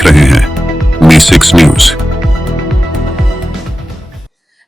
देख रहे हैं मी सिक्स न्यूज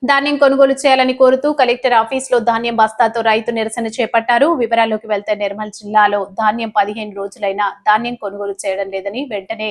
ధాన్యం కొనుగోలు చేయాలని కోరుతూ కలెక్టర్ ఆఫీస్ లో ధాన్యం బస్తాతో రైతు నిరసన చేపట్టారు వివరాల్లోకి వెళ్తే నిర్మల్ జిల్లాలో ధాన్యం పదిహేను రోజులైనా ధాన్యం కొనుగోలు చేయడం లేదని వెంటనే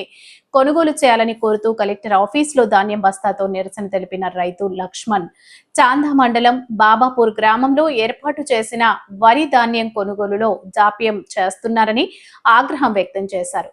కొనుగోలు చేయాలని కోరుతూ కలెక్టర్ ఆఫీస్ లో ధాన్యం బస్తాతో నిరసన తెలిపిన రైతు లక్ష్మణ్ చాందా మండలం బాబాపూర్ గ్రామంలో ఏర్పాటు చేసిన వరి ధాన్యం కొనుగోలులో జాప్యం చేస్తున్నారని ఆగ్రహం వ్యక్తం చేశారు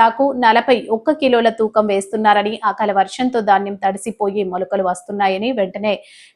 బస్తాకు నలభై ఒక్క కిలోల తూకం వేస్తున్నారని అకాల వర్షంతో ధాన్యం తడిసిపోయి మొలకలు వస్తున్నాయని వెంటనే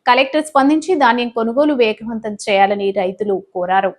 కలెక్టర్ స్పందించి ధాన్యం కొనుగోలు వేగవంతం చేయాలని రైతులు కోరారు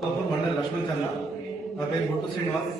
కపూర్ మండల్ లక్ష్మణ్ చంద్ర నా శ్రీనివాస్.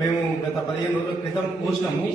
మేము గత పదిహేను రోజుల క్రితం పోసినాము.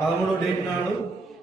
పదమూడో డేట్ నాడు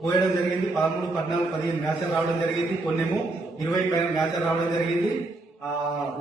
పోయడం జరిగింది. పదమూడు పద్నాలుగు పదిహేను మ్యాచ్లు రావడం జరిగింది. కొన్నేమో ఇరవై పైన మ్యాచ్లు రావడం జరిగింది.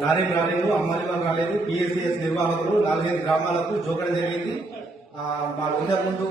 లారీ రాలేదు అమ్మాలి వాళ్ళు రాలేదు పిఎస్సిఎస్ నిర్వాహకులు నాలుగైదు గ్రామాలకు జోకడం జరిగింది. మా ఇంతకుముందు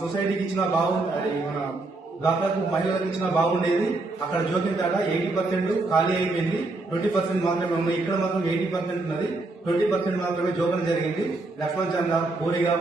సొసైటీకి ఇచ్చిన బాగుంది మన దాదాపు మహిళలకు ఇచ్చిన బాగుండేది. అక్కడ జోక్యం తేట ఎయిటీ పర్సెంట్ ఖాళీ అయిపోయింది. ట్వంటీ పర్సెంట్ మాత్రమే ఉన్నాయి ఇక్కడ మాత్రం ఎయిటీ పర్సెంట్ ఉన్నది. ట్వంటీ పర్సెంట్ మాత్రమే జోకడం జరిగింది. లక్ష్మణ్ చంద్ర కోరిగా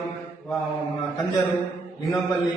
కంజరు లింగంపల్లి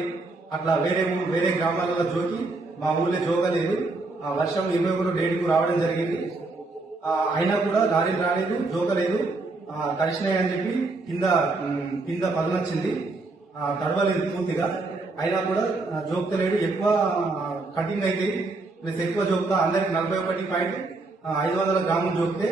అట్లా వేరే ఊరు వేరే గ్రామాలలో జోకి మా ఊళ్ళో జోగలేదు ఆ వర్షం ఇరవై ఒకటో డేట్కు రావడం జరిగింది. అయినా కూడా లారీలు రాలేదు జోకలేదు కలిసినాయి అని చెప్పి కింద కింద పదనొచ్చింది. తడవలేదు పూర్తిగా. అయినా కూడా జోక్తలేడు ఎక్కువ కటింగ్ అయితే ప్లస్ ఎక్కువ జోక్తా అందరికి నలభై ఒకటి పాయింట్ ఐదు వందల గ్రాములు జోక్తే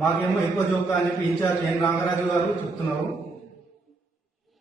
మాకేమో ఎక్కువ జోక్తా అని చెప్పి ఇన్ఛార్జ్ ఎన్ రామరాజు గారు చెప్తున్నారు.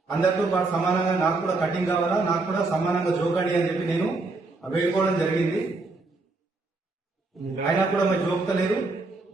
అందరితో పాటు సమానంగా నాకు కూడా కటింగ్ కావాలా నాకు కూడా సమానంగా జోకాడి అని చెప్పి నేను వేడుకోవడం జరిగింది. అయినా కూడా మరి జోక్తలేరు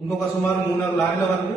ఇంకొక సుమారు మూడు నాలుగు లారీల వరకు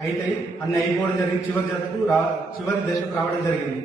అయితాయి అన్ని అయిపోవడం జరిగింది. చివరి జతకు రా చివరి దశకు రావడం జరిగింది.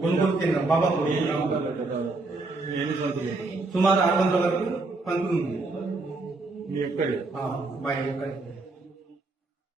కొనుగోలు కేంద్రం బాబాపూర్. సుమారు ఆరు వందల వరకు పంతుంది మీ ఎక్కడి